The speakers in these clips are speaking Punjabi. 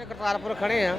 ਵਜੇ ਕਰਤਾਰਪੁਰ ਖੜੇ ਆ।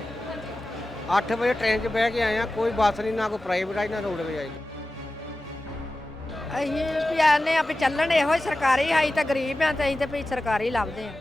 8 ਵਜੇ ਟ੍ਰੇਨ 'ਚ ਬਹਿ ਕੇ ਆਏ ਆ ਕੋਈ ਬੱਸ ਨਹੀਂ ਨਾ ਕੋਈ ਪ੍ਰਾਈਵੇਟ ਆਈ ਨਾ ਰੋਡਵੇਜ਼ ਆਈ। ਅਸੀਂ ਵੀ ਆਨੇ ਆ ਵੀ ਚੱਲਣ ਇਹੋ ਹੀ ਸਰਕਾਰੀ ਆਈ ਤਾਂ ਗਰੀਬ ਆ ਤੇ ਅਸੀਂ ਤੇ ਵੀ ਸਰਕਾਰੀ ਲੱਭਦੇ ਆ।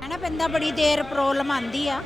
ਬਹਿਣਾ ਪੈਂਦਾ ਬੜੀ ਦੇਰ ਪ੍ਰੋਬਲਮ ਆਂਦੀ ਆ।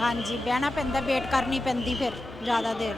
ਹਾਂਜੀ ਬਹਿਣਾ ਪੈਂਦਾ ਵੇਟ ਕਰਨੀ ਪੈਂਦੀ ਫਿਰ ਜ਼ਿਆਦਾ ਦੇਰ।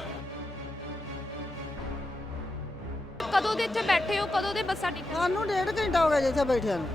ਕਦੋਂ ਦੇ ਇੱਥੇ ਬੈਠੇ ਹੋ ਕਦੋਂ ਦੇ ਬੱਸਾਂ ਟਿਕਟ? ਸਾਨੂੰ ਡੇਢ ਘੰਟਾ ਹੋ ਗਿਆ ਜਿੱਥੇ ਬੈਠਿਆਂ ਨੂੰ।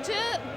ਅੱਜ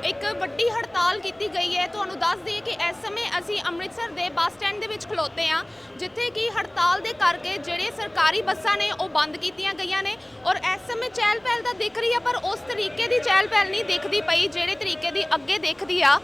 ਇੱਕ ਵੱਡੀ ਹੜਤਾਲ ਕੀਤੀ ਗਈ ਹੈ। ਤੁਹਾਨੂੰ ਦੱਸ ਦਈਏ ਕਿ ਇਸ ਸਮੇਂ ਅਸੀਂ ਅੰਮ੍ਰਿਤਸਰ ਦੇ ਬੱਸ ਸਟੈਂਡ ਦੇ ਵਿੱਚ ਖਲੋਤੇ ਹਾਂ, ਜਿੱਥੇ ਕਿ ਹੜਤਾਲ ਦੇ ਕਰਕੇ ਜਿਹੜੇ ਸਰਕਾਰੀ ਬੱਸਾਂ ਨੇ ਉਹ ਬੰਦ ਕੀਤੀਆਂ ਗਈਆਂ ਨੇ ਔਰ ਇਸ ਸਮੇਂ ਚਹਿਲ ਪਹਿਲ ਤਾਂ ਦਿਖ ਰਹੀ ਆ, ਪਰ ਉਸ ਤਰੀਕੇ ਦੀ ਚਹਿਲ ਪਹਿਲ ਨਹੀਂ ਦਿਖਦੀ ਪਈ ਜਿਹੜੇ ਤਰੀਕੇ ਦੀ ਅੱਗੇ ਦਿਖਦੀ ਆ।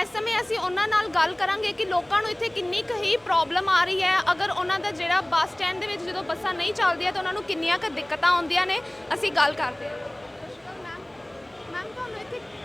ਇਸ ਸਮੇਂ ਅਸੀਂ ਉਹਨਾਂ ਨਾਲ ਗੱਲ ਕਰਾਂਗੇ ਕਿ ਲੋਕਾਂ ਨੂੰ ਇੱਥੇ ਕਿੰਨੀ ਕੁ ਹੀ ਪ੍ਰੋਬਲਮ ਆ ਰਹੀ ਹੈ। ਅਗਰ ਉਹਨਾਂ ਦਾ ਜਿਹੜਾ ਬੱਸ ਸਟੈਂਡ ਦੇ ਵਿੱਚ ਜਦੋਂ ਬੱਸਾਂ ਨਹੀਂ ਚੱਲਦੀਆਂ ਤਾਂ ਉਹਨਾਂ ਨੂੰ ਕਿੰਨੀਆਂ ਕੁ ਦਿੱਕਤਾਂ ਆਉਂਦੀਆਂ ਨੇ, ਅਸੀਂ ਗੱਲ ਕਰਦੇ ਹਾਂ।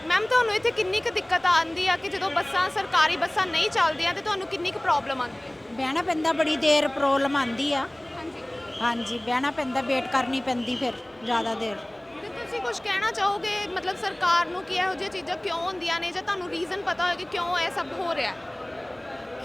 ਮੈਮ ਤੁਹਾਨੂੰ ਇੱਥੇ ਕਿੰਨੀ ਕੁ ਦਿੱਕਤ ਆਉਂਦੀ ਆ ਕਿ ਜਦੋਂ ਬੱਸਾਂ ਸਰਕਾਰੀ ਬੱਸਾਂ ਨਹੀਂ ਚੱਲਦੀਆਂ ਤੇ ਤੁਹਾਨੂੰ ਕਿੰਨੀ ਕੁ ਪ੍ਰੋਬਲਮ ਆਉਂਦੀ? ਹੈ ਬਹਿਣਾ ਪੈਂਦਾ ਬੜੀ ਦੇਰ ਪ੍ਰੋਬਲਮ ਆਂਦੀ ਆ। ਹਾਂਜੀ। ਹਾਂਜੀ ਬਹਿਣਾ ਪੈਂਦਾ ਵੇਟ ਕਰਨੀ ਪੈਂਦੀ ਫਿਰ ਜ਼ਿਆਦਾ ਦੇਰ। ਤੇ ਤੁਸੀਂ ਕੁਝ ਕਹਿਣਾ ਚਾਹੋਗੇ ਮਤਲਬ ਸਰਕਾਰ ਨੂੰ ਕਿ ਇਹੋ ਜਿਹੀਆਂ ਚੀਜ਼ਾਂ ਕਿਉਂ ਹੁੰਦੀਆਂ ਨੇ ਜਾਂ ਤੁਹਾਨੂੰ ਰੀਜ਼ਨ ਪਤਾ ਹੋਵੇ ਕਿ ਕਿਉਂ ਇਹ ਸਭ ਹੋ ਰਿਹਾ? ਹੈ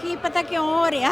ਕੀ ਪਤਾ ਕਿਉਂ ਹੋ ਰਿਹਾ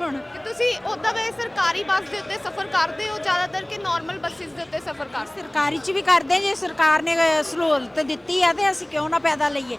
ਹੁਣ? ਕਿ ਤੁਸੀਂ ਉਦਾਂ ਵੇ ਸਰਕਾਰੀ ਬੱਸ ਦੇ ਉੱਤੇ ਸਫ਼ਰ ਕਰਦੇ ਹੋ ਜ਼ਿਆਦਾਤਰ ਕਿ ਨਾਰਮਲ ਬੱਸਿਸ ਦੇ ਉੱਤੇ ਸਫ਼ਰ ਕਰਦੇ ਹੋ? ਸਰਕਾਰੀ ਚ ਵੀ ਕਰਦੇ ਜੇ ਸਰਕਾਰ ਨੇ ਸਹੂਲਤ ਦਿੱਤੀ ਆ ਤੇ ਅਸੀਂ ਕਿਉਂ ਨਾ ਪੈਦਾ ਲਈਏ?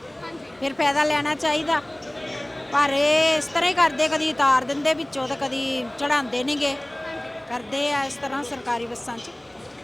ਫਿਰ ਫਾਇਦਾ ਲੈਣਾ ਚਾਹੀਦਾ। ਪਰ ਇਹ ਇਸ ਤਰ੍ਹਾਂ ਹੀ ਕਰਦੇ ਕਦੀ ਉਤਾਰ ਦਿੰਦੇ ਵਿੱਚੋਂ ਤੇ ਕਦੀ ਚੜਾਉਂਦੇ ਨੇਗੇ ਕਰਦੇ ਆ ਇਸ ਤਰ੍ਹਾਂ ਸਰਕਾਰੀ ਬੱਸਾਂ 'ਚ।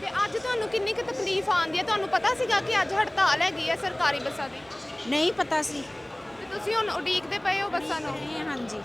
ਤੇ ਅੱਜ ਤੁਹਾਨੂੰ ਕਿੰਨੀ ਕੁ ਤਕਲੀਫ ਆਉਂਦੀ ਹੈ? ਤੁਹਾਨੂੰ ਪਤਾ ਸੀਗਾ ਕਿ ਅੱਜ ਹੜਤਾਲ ਹੈਗੀ ਹੈ ਸਰਕਾਰੀ ਬੱਸਾਂ ਦੀ? ਨਹੀਂ ਪਤਾ ਸੀ। ਤੁਸੀਂ ਹੁਣ ਉਡੀਕਦੇ ਪਏ ਹੋ ਬੱਸਾਂ ਨੂੰ? ਇਹ ਹਾਂਜੀ।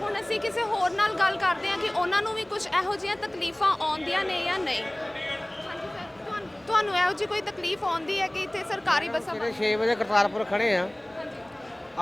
ਹੁਣ ਅਸੀਂ ਕਿਸੇ ਹੋਰ ਨਾਲ ਗੱਲ ਕਰਦੇ ਹਾਂ ਕਿ ਉਹਨਾਂ ਨੂੰ ਵੀ ਕੁਝ ਇਹੋ ਜਿਹੀਆਂ ਤਕਲੀਫਾਂ ਆਉਂਦੀਆਂ ਨੇ ਜਾਂ ਨਹੀਂ? ਹਾਂਜੀ ਸਰ ਤੁਹਾਨੂੰ ਤੁਹਾਨੂੰ ਇਹੋ ਜਿਹੀ ਕੋਈ ਤਕਲੀਫ ਆਉਂਦੀ ਹੈ ਕਿ ਇੱਥੇ ਸਰਕਾਰੀ ਬੱਸਾਂ ਸਵੇਰੇ 6 ਵਜੇ ਕਰਤਾਰਪੁਰ ਖੜੇ ਆ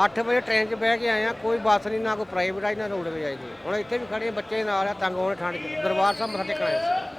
8 ਵਜੇ ਟ੍ਰੇਨ 'ਚ ਬਹਿ ਕੇ ਆਏ ਆ ਕੋਈ ਬੱਸ ਨਹੀਂ ਨਾ ਕੋਈ ਪ੍ਰਾਈਵੇਟ ਆਈ ਨਾ ਰੋਡਵੇਜ਼ ਆਈ ਹੁਣ ਇੱਥੇ ਵੀ ਖੜੇ ਆ, ਬੱਚੇ ਨਾਲ ਆ ਤੰਗ ਹੋਣ ਠੰਡ 'ਚ। ਦਰਬਾਰ ਸਾਹਿਬ ਮੱਥਾ ਟੇਕਣ।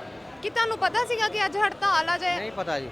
ਕਿ ਤੁਹਾਨੂੰ ਪਤਾ ਸੀਗਾ ਕਿ ਅੱਜ ਹੜਤਾਲ ਆ ਜਾਏ ਨਹੀਂ ਪਤਾ ਜੀ।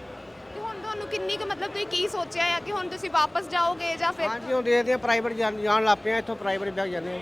ਤੁਹਾਨੂੰ ਕਿੰਨੀ ਕੁ ਮਤਲਬ ਤੁਸੀਂ ਕੀ ਸੋਚਿਆ ਹੈ ਕਿ ਹੁਣ ਤੁਸੀਂ ਵਾਪਸ ਜਾਓਗੇ ਜਾਂ ਫਿਰ ਹਾਂਜੀ ਹੁਣ ਦੇਖਦੇ ਆ ਪ੍ਰਾਈਵੇਟ ਜਾਣ ਲੱਗ ਪਏ ਆ ਇੱਥੋਂ ਪ੍ਰਾਈਵੇਟ ਬੈਗ ਜਾਂਦੇ ਆ।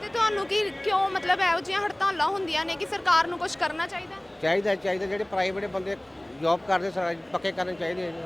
ਤੇ ਤੁਹਾਨੂੰ ਕੀ ਕਿਉਂ ਮਤਲਬ ਇਹੋ ਜਿਹੀਆਂ ਹੜਤਾਲਾਂ ਹੁੰਦੀਆਂ ਨੇ ਕਿ ਸਰਕਾਰ ਨੂੰ ਕੁਝ ਕਰਨਾ ਚਾਹੀਦਾ? ਚਾਹੀਦਾ ਚਾਹੀਦਾ ਜਿਹੜੇ ਪ੍ਰਾਈਵੇਟ ਬੰਦੇ ਜੌਬ ਕਰਦੇ ਸਰ ਪੱਕੇ ਕਰਨੇ ਚਾਹੀਦੇ ਆ। ਜੀ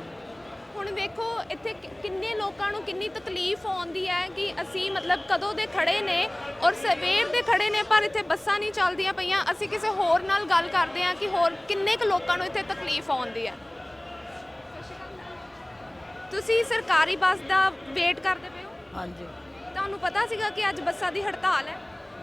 ਹੁਣ ਵੇਖੋ ਇੱਥੇ ਕਿ- ਕਿੰਨੇ ਲੋਕਾਂ ਨੂੰ ਕਿੰਨੀ ਤਕਲੀਫ ਆਉਂਦੀ ਹੈ ਕਿ ਅਸੀਂ ਮਤਲਬ ਕਦੋਂ ਦੇ ਖੜੇ ਨੇ ਔਰ ਸਵੇਰ ਦੇ ਖੜੇ ਨੇ ਪਰ ਇੱਥੇ ਬੱਸਾਂ ਨਹੀਂ ਚੱਲਦੀਆਂ ਪਈਆਂ। ਅਸੀਂ ਕਿਸੇ ਹੋਰ ਨਾਲ ਗੱਲ ਕਰਦੇ ਹਾਂ ਕਿ ਹੋਰ ਕਿੰਨੇ ਕੁ ਲੋਕਾਂ ਨੂੰ ਇੱਥੇ ਤਕਲੀਫ ਆਉਂਦੀ ਹੈ। ਤੁਸੀਂ ਸਰਕਾਰੀ ਬੱਸ ਦਾ ਵੇਟ ਕਰਦੇ ਪਏ ਹੋ? ਹਾਂਜੀ। ਤੁਹਾਨੂੰ ਪਤਾ ਸੀਗਾ ਕਿ ਅੱਜ ਬੱਸਾਂ ਦੀ ਹੜਤਾਲ ਹੈ?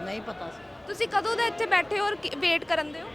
ਨਹੀਂ ਪਤਾ ਸੀ। ਤੁਸੀਂ ਕਦੋਂ ਦੇ ਇੱਥੇ ਬੈਠੇ ਹੋ ਔਰ ਵੇਟ ਕਰਨ ਦੇ ਹੋ?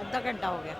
ਅੱਧਾ ਘੰਟਾ ਹੋ ਗਿਆ।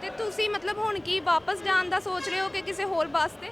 ਤੇ ਤੁਸੀਂ ਮਤਲਬ ਹੁਣ ਕੀ ਵਾਪਸ ਜਾਣ ਦਾ ਸੋਚ ਰਹੇ ਹੋ ਕਿ ਕਿਸੇ ਹੋਰ ਬੱਸ ਤੇ?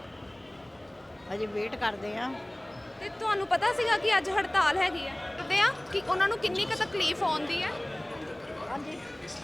ਅਜੇ ਵੇਟ ਕਰਦੇ ਆ ਤੇ ਤੁਹਾਨੂੰ ਪਤਾ ਸੀਗਾ ਕਿ ਅੱਜ ਹੜਤਾਲ ਹੈਗੀ ਹੈ? ਕਰਦੇ ਆ ਕਿ ਉਹਨਾਂ ਨੂੰ ਕਿੰਨੀ ਕੁ ਤਕਲੀਫ ਆਉਂਦੀ ਹੈ?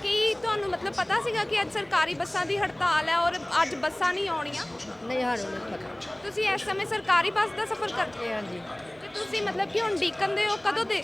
ਕੀ ਤੁਹਾਨੂੰ ਮਤਲਬ ਪਤਾ ਸੀਗਾ ਕਿ ਅੱਜ ਸਰਕਾਰੀ ਬੱਸਾਂ ਦੀ ਹੜਤਾਲ ਹੈ ਔਰ ਅੱਜ ਬੱਸਾਂ ਨਹੀਂ ਆਉਣੀਆਂ? ਨਹੀਂ ਸਾਨੂੰ ਨਹੀਂ ਪਤਾ। ਤੁਸੀਂ ਇਸ ਸਮੇਂ ਸਰਕਾਰੀ ਬੱਸ ਦਾ ਸਫ਼ਰ ਕਰਦੇ ਇਹ ਹਾਂਜੀ। ਤੇ ਤੁਸੀਂ ਮਤਲਬ ਕਿ ਹੁਣ ਡੀਕਨ ਦੇ ਹੋ ਕਦੋਂ ਦੇ?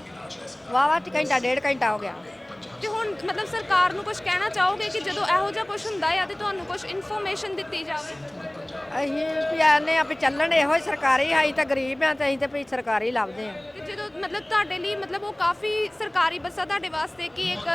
ਵਾਵਾ ਚ ਘੰਟਾ ਡੇਢ ਘੰਟਾ ਹੋ ਗਿਆ। ਤੇ ਹੁਣ ਮਤਲਬ ਸਰਕਾਰ ਨੂੰ ਕੁਝ ਕਹਿਣਾ ਚਾਹੋਗੇ ਕਿ ਜਦੋਂ ਇਹੋ ਜਿਹਾ ਕੁਝ ਹੁੰਦਾ ਹੈ ਤੇ ਤੁਹਾਨੂੰ ਕੁਝ ਇਨਫੋਰਮੇਸ਼ਨ ਦਿੱਤੀ ਜਾਵੇ? ਅਸੀਂ ਵੀ ਆਨੇ ਆ ਵੀ ਚੱਲਣ ਇਹੋ ਹੀ ਸਰਕਾਰੀ ਆਈ ਤਾਂ ਗਰੀਬ ਆ ਤੇ ਅਸੀਂ ਤੇ ਵੀ ਸਰਕਾਰੀ ਲੱਭਦੇ ਆ। ਤੇ ਜਦੋਂ ਮਤਲਬ ਤੁਹਾਡੇ ਲਈ ਮਤਲਬ ਉਹ ਕਾਫੀ ਸਰਕਾਰੀ ਬੱਸਾਂ ਤੁਹਾਡੇ ਵਾਸਤੇ ਕਿ ਇੱਕ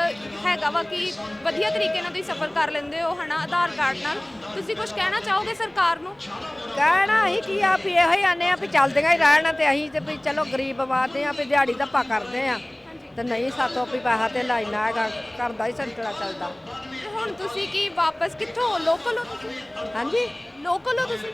ਹੈਗਾ ਵਾ ਕਿ ਵਧੀਆ ਤਰੀਕੇ ਨਾਲ ਤੁਸੀਂ ਸਫ਼ਰ ਕਰ ਲੈਂਦੇ ਹੋ ਹਨਾ ਆਧਾਰ ਕਾਰਡ ਨਾਲ। ਤੁਸੀਂ ਕੁਝ ਕਹਿਣਾ ਚਾਹੋਗੇ ਸਰਕਾਰ ਨੂੰ? ਕਹਿਣਾ ਅਸੀਂ ਕੀ ਆ ਵੀ ਇਹੋ ਹੀ ਆਨੇ ਆ ਵੀ ਚੱਲਦੀਆਂ ਹੀ ਰਹਿਣ ਤੇ ਅਸੀਂ ਤੇ ਵੀ ਚਲੋ ਗਰੀਬ ਬਾਤੇ ਆ ਵੀ ਦਿਹਾੜੀ ਧੱਪਾ ਕਰਦੇ ਆ ਤੇ ਨਹੀਂ ਸਾਤੋਂ ਵੀ ਪੈਸਾ ਤੇ ਲਾਈਨਾ ਹੈਗਾ ਘਰ ਦਾ ਹੀ ਸੰਤਰਾ ਚੱਲਦਾ। ਤੇ ਹੁਣ ਤੁਸੀਂ ਕੀ ਵਾਪਸ ਕਿੱਥੋਂ? ਲੋਕਲ ਹੋ ਤੁਸੀਂ? ਹਾਂਜੀ। ਲੋਕਲ ਹੋ ਤੁਸੀਂ?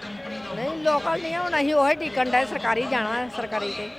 ਨਹੀਂ ਲੋਕਲ ਨਹੀਂ ਹੁਣ ਅਸੀਂ ਉਹੀ ਟਿਕਣ ਦਾ ਸਰਕਾਰੀ ਜਾਣਾ ਹੈ, ਸਰਕਾਰੀ ਤੇ।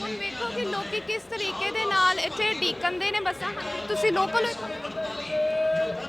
ਹੁਣ ਵੇਖੋ ਕਿ ਲੋਕੀ ਕਿਸ ਤਰੀਕੇ ਦੇ ਨਾਲ ਇੱਥੇ ਡੀਕਨਦੇ ਨੇ ਬੱਸਾਂ। ਤੁਸੀਂ ਲੋਕਲ ਹੋ?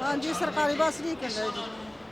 ਹਾਂਜੀ ਸਰਕਾਰੀ ਬੱਸ ਨਹੀਂ ਕਹਿੰਦੇ ਜੀ।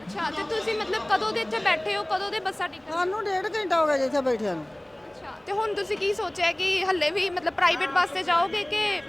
ਅੱਛਾ ਤੇ ਤੁਸੀਂ ਮਤਲਬ ਕਦੋਂ ਦੇ ਇੱਥੇ ਬੈਠੇ ਹੋ? ਕਦੋਂ ਦੇ ਬੱਸਾਂ ਡੀਕਨ ਸਾਨੂੰ ਡੇਢ ਘੰਟਾ ਹੋ ਗਿਆ ਜਿੱਥੇ ਬੈਠਿਆਂ ਨੂੰ। ਅੱਛਾ ਤੇ ਹੁਣ ਤੁਸੀਂ ਕੀ ਸੋਚਿਆ ਕਿ ਹੱਲੇ ਵੀ ਮਤਲਬ ਪ੍ਰਾਈਵੇਟ ਬੱਸ ਤੇ ਜਾਓਗੇ ਕਿ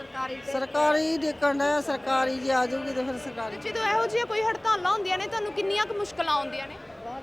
ਸਰਕਾਰੀ ਦੇਖਣ ਦਾ ਸਰਕਾਰੀ ਜੇ ਆ ਜਾਊਗੀ ਤੇ ਫਿਰ ਸਰਕਾਰੀ। ਜਦੋਂ ਇਹੋ ਜਿਹੀਆਂ ਕੋਈ ਹੜਤਾਲਾਂ ਹੁੰਦੀਆਂ ਨੇ ਤੁਹਾਨੂੰ ਕਿੰਨੀਆਂ ਕੁ ਮੁਸ਼ਕਲਾਂ ਆਉਂਦੀਆਂ ਨੇ?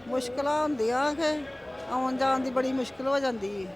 ਮੁਸ਼ਕਲਾਂ ਹੁੰਦੀਆਂ ਕਿ ਆਉਣ ਜਾਣ ਦੀ ਬੜੀ ਮੁਸ਼ਕਲ ਹੋ ਜਾਂਦੀ ਹੈ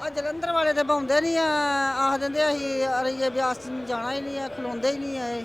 ਆ ਜਲੰਧਰ ਵਾਲੇ ਤੇ ਪਾਉਂਦੇ ਨਹੀਂ ਆ, ਆਖ ਦਿੰਦੇ ਅਸੀਂ ਅਰੀਏ ਬਿਆਸ ਨੂੰ ਜਾਣਾ ਹੀ ਨਹੀਂ ਆ, ਖਲੋਂਦੇ ਹੀ ਨਹੀਂ ਆਏ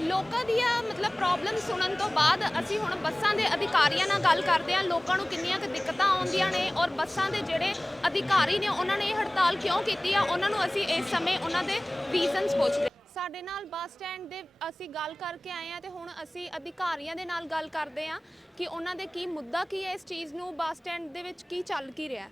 ਲੋਕਾਂ ਦੀਆਂ ਮਤਲਬ ਪ੍ਰੋਬਲਮ ਸੁਣਨ ਤੋਂ ਬਾਅਦ ਅਸੀਂ ਹੁਣ ਬੱਸਾਂ ਦੇ ਅਧਿਕਾਰੀਆਂ ਨਾਲ ਗੱਲ ਕਰਦੇ ਹਾਂ। ਲੋਕਾਂ ਨੂੰ ਕਿੰਨੀਆਂ ਕੁ ਦਿੱਕਤਾਂ ਆਉਂਦੀਆਂ ਨੇ ਔਰ ਬੱਸਾਂ ਦੇ ਜਿਹੜੇ ਅਧਿਕਾਰੀ ਨੇ, ਉਹਨਾਂ ਨੇ ਇਹ ਹੜਤਾਲ ਕਿਉਂ ਕੀਤੀ ਆ? ਉਹਨਾਂ ਨੂੰ ਅਸੀਂ ਇਸ ਸਮੇਂ ਉਹਨਾਂ ਦੇ ਰੀਜ਼ਨਸ ਪੁੱਛਦੇ ਤੁਹਾਡੇ ਨਾਲ ਬੱਸ ਸਟੈਂਡ ਦੇ ਅਸੀਂ ਗੱਲ ਕਰਕੇ ਆਏ ਆ ਤੇ ਹੁਣ ਅਸੀਂ ਅਧਿਕਾਰੀਆਂ ਦੇ ਨਾਲ ਗੱਲ ਕਰਦੇ ਆ ਕਿ ਉਹਨਾਂ ਦੇ ਕੀ ਮੁੱਦਾ ਕੀ ਹੈ ਇਸ ਚੀਜ਼ ਨੂੰ ਬੱਸ ਸਟੈਂਡ ਦੇ ਵਿੱਚ ਕੀ ਚੱਲ ਕੀ ਰਿਹਾ ਹੈ।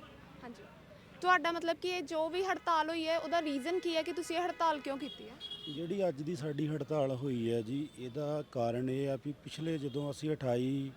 ਤੁਹਾਡਾ ਮਤਲਬ ਕਿ ਇਹ ਜੋ ਵੀ ਹੜਤਾਲ ਹੋਈ ਹੈ, ਉਹਦਾ ਰੀਜ਼ਨ ਕੀ ਹੈ ਕਿ ਤੁਸੀਂ ਇਹ ਹੜਤਾਲ ਕਿਉਂ ਕੀਤੀ ਹੈ? ਜਿਹੜੀ ਅੱਜ ਦੀ ਸਾਡੀ ਹੜਤਾਲ ਹੋਈ ਹੈ ਜੀ, ਇਹਦਾ ਕਾਰਨ ਇਹ ਆ ਵੀ ਪਿਛਲੇ ਜਦੋਂ ਅਸੀਂ 28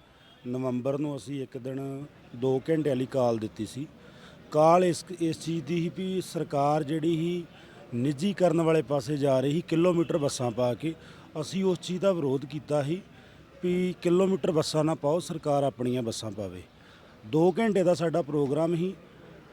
ਨਵੰਬਰ ਨੂੰ ਅਸੀਂ ਇੱਕ ਦਿਨ 2 ਘੰਟੇ ਵਾਲੀ ਕਾਲ ਦਿੱਤੀ ਸੀ, ਕਾਲ ਇਸ ਇਸ ਚੀਜ਼ ਦੀ ਸੀ ਵੀ ਸਰਕਾਰ ਜਿਹੜੀ ਹੀ ਨਿੱਜੀਕਰਨ ਵਾਲੇ ਪਾਸੇ ਜਾ ਰਹੀ ਸੀ, ਕਿਲੋਮੀਟਰ ਬੱਸਾਂ ਪਾ ਕੇ, ਅਸੀਂ ਉਸ ਚੀਜ਼ ਦਾ ਵਿਰੋਧ ਕੀਤਾ ਸੀ ਵੀ ਕਿਲੋਮੀਟਰ ਬੱਸਾਂ ਨਾ ਪਾਓ, ਸਰਕਾਰ ਆਪਣੀਆਂ ਬੱਸਾਂ ਪਾਵੇ। 2 ਘੰਟੇ ਦਾ ਸਾਡਾ ਪ੍ਰੋਗਰਾਮ ਸੀ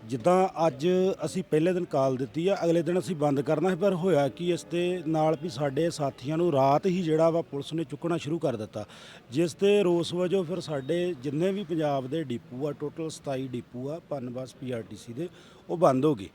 ਜਿੱਦਾਂ ਅੱਜ ਅਸੀਂ ਪਹਿਲੇ ਦਿਨ ਕਾਲ ਦਿੱਤੀ ਆ, ਅਗਲੇ ਦਿਨ ਅਸੀਂ ਬੰਦ ਕਰਨਾ ਸੀ, ਪਰ ਹੋਇਆ ਕਿ ਇਸ 'ਤੇ ਨਾਲ ਵੀ ਸਾਡੇ ਸਾਥੀਆਂ ਨੂੰ ਰਾਤ ਹੀ ਜਿਹੜਾ ਵਾ ਪੁਲਿਸ ਨੇ ਚੁੱਕਣਾ ਸ਼ੁਰੂ ਕਰ ਦਿੱਤਾ। ਜਿਸ ਤੇ ਰੋਸ ਵਜੋਂ ਫਿਰ ਸਾਡੇ ਜਿੰਨੇ ਵੀ ਪੰਜਾਬ ਦੇ ਡਿਪੂ ਆ, ਟੋਟਲ 27 ਡਿਪੂ ਆ ਪਨਬਸ ਪੀਆਰਟੀਸੀ ਦੇ, ਉਹ ਬੰਦ ਹੋ ਗਏ।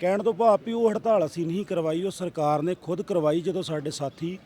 ਕਹਿਣ ਤੋਂ ਭਾਵ ਵੀ ਉਹ ਹੜਤਾਲ ਅਸੀਂ ਨਹੀਂ ਕਰਵਾਈ, ਉਹ ਸਰਕਾਰ ਨੇ ਖੁਦ ਕਰਵਾਈ ਜਦੋਂ ਸਾਡੇ ਸਾਥੀ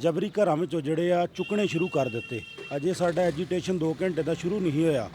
ਜਬਰੀ ਘਰਾਂ ਵਿੱਚੋਂ ਜਿਹੜੇ ਆ ਚੁੱਕਣੇ ਸ਼ੁਰੂ ਕਰ ਦਿੱਤੇ। ਅਜੇ ਸਾਡਾ ਐਜੀਟੇਸ਼ਨ 2 ਘੰਟੇ ਦਾ ਸ਼ੁਰੂ ਨਹੀਂ ਹੋਇਆ।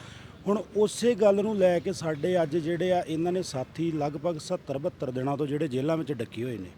ਹੁਣ ਉਸੇ ਗੱਲ ਨੂੰ ਲੈ ਕੇ ਸਾਡੇ ਅੱਜ ਜਿਹੜੇ ਆ ਇਹਨਾਂ ਨੇ ਸਾਥੀ ਲਗਭਗ 70 72 ਦਿਨਾਂ ਤੋਂ ਜਿਹੜੇ ਜੇਲ੍ਹਾਂ ਵਿੱਚ ਡੱਕੇ ਹੋਏ ਨੇ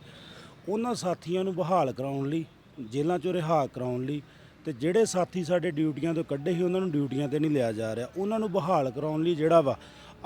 ਉਹਨਾਂ ਸਾਥੀਆਂ ਨੂੰ ਬਹਾਲ ਕਰਾਉਣ ਲਈ ਜੇਲ੍ਹਾਂ ਚੋਂ ਰਿਹਾ ਕਰਾਉਣ ਲਈ ਤੇ ਜਿਹੜੇ ਸਾਥੀ ਸਾਡੇ ਡਿਊਟੀਆਂ ਤੋਂ ਕੱਢੇ ਸੀ ਉਹਨਾਂ ਨੂੰ ਡਿਊਟੀਆਂ ਤੇ ਨਹੀਂ ਲਿਆ ਜਾ ਰਿਹਾ। ਉਹਨਾਂ ਨੂੰ ਬਹਾਲ ਕਰਾਉਣ ਲਈ ਜਿਹੜਾ ਵਾ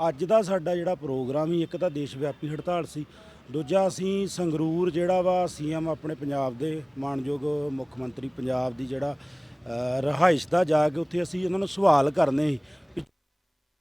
ਅੱਜ ਦਾ ਸਾਡਾ ਜਿਹੜਾ ਪ੍ਰੋਗਰਾਮ ਹੀ ਇੱਕ ਤਾਂ ਦੇਸ਼ ਵਿਆਪੀ ਹੜਤਾਲ ਸੀ ਦੂਜਾ ਅਸੀਂ ਸੰਗਰੂਰ ਜਿਹੜਾ ਵਾ ਸੀਐਮ ਆਪਣੇ ਪੰਜਾਬ ਦੇ ਮਾਨਯੋਗ ਮੁੱਖ ਮੰਤਰੀ ਪੰਜਾਬ ਦੀ ਜਿਹੜਾ ਅ, ਰਿਹਾਇਸ਼ ਦਾ ਜਾ ਕੇ ਉੱਥੇ ਅਸੀਂ ਉਹਨਾਂ ਨੂੰ ਸਵਾਲ ਕਰਨੇ ਸੀ।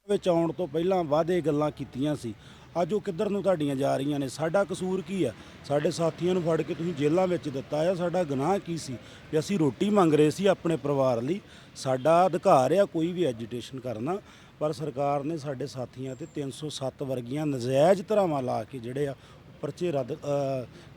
ਵਿੱਚ ਆਉਣ ਤੋਂ ਪਹਿਲਾਂ ਵਾਅਦੇ ਗੱਲਾਂ ਕੀਤੀਆਂ ਸੀ। ਅੱਜ ਉਹ ਕਿੱਧਰ ਨੂੰ ਤੁਹਾਡੀਆਂ ਜਾ ਰਹੀਆਂ ਨੇ? ਸਾਡਾ ਕਸੂਰ ਕੀ ਆ? ਸਾਡੇ ਸਾਥੀਆਂ ਨੂੰ ਫੜ ਕੇ ਤੁਸੀਂ ਜੇਲ੍ਹਾਂ ਵਿੱਚ ਦਿੱਤਾ ਆ। ਸਾਡਾ ਗੁਨਾਹ ਕੀ ਸੀ? ਵੀ ਅਸੀਂ ਰੋਟੀ ਮੰਗ ਰਹੇ ਸੀ ਆਪਣੇ ਪਰਿਵਾਰ ਲਈ। ਸਾਡਾ ਅਧਿਕਾਰ ਆ ਕੋਈ ਵੀ ਐਜੀਟੇਸ਼ਨ ਕਰਨਾ। ਪਰ ਸਰਕਾਰ ਨੇ ਸਾਡੇ ਸਾਥੀਆਂ ਤੇ 307 ਵਰਗੀਆਂ ਨਜਾਇਜ਼ ਧਰਾਵਾਂ ਲਾ ਕੇ ਜਿਹੜੇ ਆ ਪਰਚੇ ਰੱਦ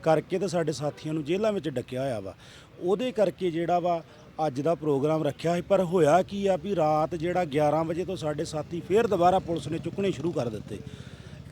ਕਰਕੇ ਤੇ ਸਾਡੇ ਸਾਥੀਆਂ ਨੂੰ ਜੇਲ੍ਹਾਂ ਵਿੱਚ ਡੱਕਿਆ ਹੋਇਆ ਵਾ। ਉਹਦੇ ਕਰਕੇ ਜਿਹੜਾ ਵਾ ਅੱਜ ਦਾ ਪ੍ਰੋਗਰਾਮ ਰੱਖਿਆ ਸੀ ਪਰ ਹੋਇਆ ਕੀ ਆ ਵੀ ਰਾਤ ਜਿਹੜਾ 11 ਵਜੇ ਤੋਂ ਸਾਡੇ ਸਾਥੀ ਫੇਰ ਦੁਬਾਰਾ ਪੁਲਿਸ ਨੇ ਚੁੱਕਣੇ ਸ਼ੁਰੂ ਕਰ ਦਿੱਤੇ।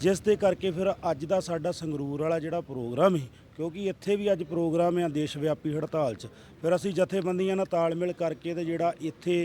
ਜਿਸ ਦੇ ਕਰਕੇ ਫਿਰ ਅੱਜ ਦਾ ਸਾਡਾ ਸੰਗਰੂਰ ਵਾਲਾ ਜਿਹੜਾ ਪ੍ਰੋਗਰਾਮ ਸੀ ਕਿਉਂਕਿ ਇੱਥੇ ਵੀ ਅੱਜ ਪ੍ਰੋਗਰਾਮ ਆ ਦੇਸ਼ ਵਿਆਪੀ ਹੜਤਾਲ 'ਚ। ਫਿਰ ਅਸੀਂ ਜਥੇਬੰਦੀਆਂ ਨਾਲ ਤਾਲਮੇਲ ਕਰਕੇ ਤੇ ਜਿਹੜਾ ਇੱਥੇ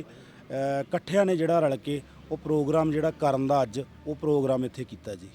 ਇਕੱਠਿਆਂ ਨੇ ਜਿਹੜਾ ਰਲ ਕੇ ਉਹ ਪ੍ਰੋਗਰਾਮ ਜਿਹੜਾ ਕਰਨ ਦਾ ਅੱਜ ਉਹ ਪ੍ਰੋਗਰਾਮ ਇੱਥੇ ਕੀਤਾ ਜੀ।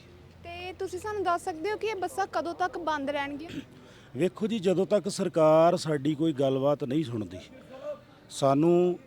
ਤੇ ਤੁਸੀਂ ਸਾਨੂੰ ਦੱਸ ਸਕਦੇ ਹੋ ਕਿ ਇਹ ਬੱਸਾਂ ਕਦੋਂ ਤੱਕ ਬੰਦ ਰਹਿਣਗੀਆਂ? ਵੇਖੋ ਜੀ ਜਦੋਂ ਤੱਕ ਸਰਕਾਰ ਸਾਡੀ ਕੋਈ ਗੱਲਬਾਤ ਨਹੀਂ ਸੁਣਦੀ ਸਾਨੂੰ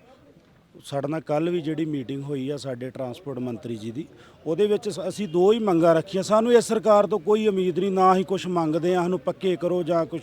ਸਾਡੇ ਨਾਲ ਕੱਲ ਵੀ ਜਿਹੜੀ ਮੀਟਿੰਗ ਹੋਈ ਆ ਸਾਡੇ ਟਰਾਂਸਪੋਰਟ ਮੰਤਰੀ ਜੀ ਦੀ, ਉਹਦੇ ਵਿੱਚ ਅਸੀਂ ਦੋ ਹੀ ਮੰਗਾਂ ਰੱਖੀਆਂ। ਸਾਨੂੰ ਇਸ ਸਰਕਾਰ ਤੋਂ ਕੋਈ ਉਮੀਦ ਨਹੀਂ, ਨਾ ਹੀ ਕੁਝ ਮੰਗਦੇ ਆ, ਸਾਨੂੰ ਪੱਕੇ ਕਰੋ ਜਾਂ ਕੁਝ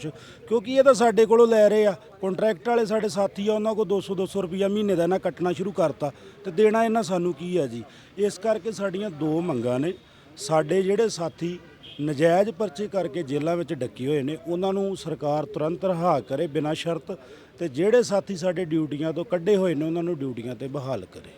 ਕਿਉਂਕਿ ਇਹ ਤਾਂ ਸਾਡੇ ਕੋਲੋਂ ਲੈ ਰਹੇ ਆ। ਕੰਟਰੈਕਟ ਵਾਲੇ ਸਾਡੇ ਸਾਥੀ ਆ, ਉਹਨਾਂ ਕੋਲ 200 200 ਰੁਪਈਆ ਮਹੀਨੇ ਦਾ ਇਹਨਾਂ ਕੱਟਣਾ ਸ਼ੁਰੂ ਕਰਤਾ ਤੇ ਦੇਣਾ ਇਹਨਾਂ ਸਾਨੂੰ ਕੀ ਆ ਜੀ? ਇਸ ਕਰਕੇ ਸਾਡੀਆਂ ਦੋ ਮੰਗਾਂ ਨੇ। ਸਾਡੇ ਜਿਹੜੇ ਸਾਥੀ ਨਜਾਇਜ਼ ਪਰਚੇ ਕਰਕੇ ਜੇਲ੍ਹਾਂ ਵਿੱਚ ਡੱਕੇ ਹੋਏ ਨੇ। ਉਹਨਾਂ ਨੂੰ ਸਰਕਾਰ ਤੁਰੰਤ ਰਿਹਾ ਕਰੇ ਬਿਨਾਂ ਸ਼ਰਤ ਤੇ ਜਿਹੜੇ ਸਾਥੀ ਸਾਡੇ ਡਿਊਟੀਆਂ ਤੋਂ ਕੱਢੇ ਹੋਏ ਨੇ ਉਹਨਾਂ ਨੂੰ ਡਿਊਟੀਆਂ ਤੇ ਬਹਾਲ ਕਰੇ।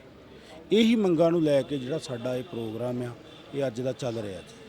ਇਹੀ ਮੰਗਾਂ ਨੂੰ ਲੈ ਕੇ ਜਿਹੜਾ ਸਾਡਾ ਇਹ ਪ੍ਰੋਗਰਾਮ ਆ ਇਹ ਅੱਜ ਦਾ ਚੱਲ ਰਿਹਾ ਜੀ।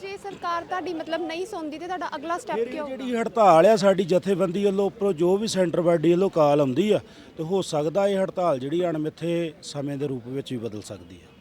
ਜੇ ਸਰਕਾਰ ਤੁਹਾਡੀ ਮਤਲਬ ਨਹੀਂ ਸੁਣਦੀ ਤੇ ਤੁਹਾਡਾ ਅਗਲਾ ਸਟੈਪ ਕੀ ਹੋਊਗਾ ਜਿਹੜੀ ਹੜਤਾਲ ਆ ਸਾਡੀ ਜਥੇਬੰਦੀ ਵੱਲੋਂ ਉੱਪਰੋਂ ਜੋ ਵੀ ਸੈਂਟਰ ਬਾਡੀ ਵੱਲੋਂ ਕਾਲ ਆਉਂਦੀ ਆ ਤੇ ਹੋ ਸਕਦਾ ਇਹ ਹੜਤਾਲ ਜਿਹੜੀ ਅਣਮਿੱਥੇ ਸਮੇਂ ਦੇ ਰੂਪ ਵਿੱਚ ਵੀ ਬਦਲ ਸਕਦੀ ਆ।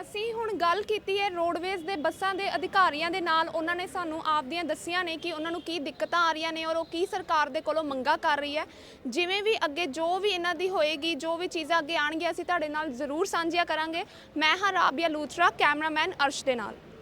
ਅਸੀਂ ਹੁਣ ਗੱਲ ਕੀਤੀ ਹੈ ਰੋਡਵੇਜ਼ ਦੇ ਬੱਸਾਂ ਦੇ ਅਧਿਕਾਰੀਆਂ ਦੇ ਨਾਲ। ਉਹਨਾਂ ਨੇ ਸਾਨੂੰ ਆਪਦੀਆਂ ਦੱਸੀਆਂ ਨੇ ਕਿ ਉਹਨਾਂ ਨੂੰ ਕੀ ਦਿੱਕਤਾਂ ਆ ਰਹੀਆਂ ਨੇ ਔਰ ਉਹ ਕੀ ਸਰਕਾਰ ਦੇ ਕੋਲੋਂ ਮੰਗਾ ਕਰ ਰਹੀ ਹੈ। ਜਿਵੇਂ ਵੀ ਅੱਗੇ ਜੋ ਵੀ ਇਹਨਾਂ ਦੀ ਹੋਏਗੀ, ਜੋ ਵੀ ਚੀਜ਼ਾਂ ਅੱਗੇ ਆਣਗੀਆਂ ਅਸੀਂ ਤੁਹਾਡੇ ਨਾਲ ਜ਼ਰੂਰ ਸਾਂਝੀਆਂ ਕਰਾਂਗੇ। ਮੈਂ ਹਾਂ ਰਾਬੀਆ ਲੂਥਰਾ, ਕੈਮਰਾਮੈਨ ਅਰਸ਼ ਦੇ ਨਾਲ।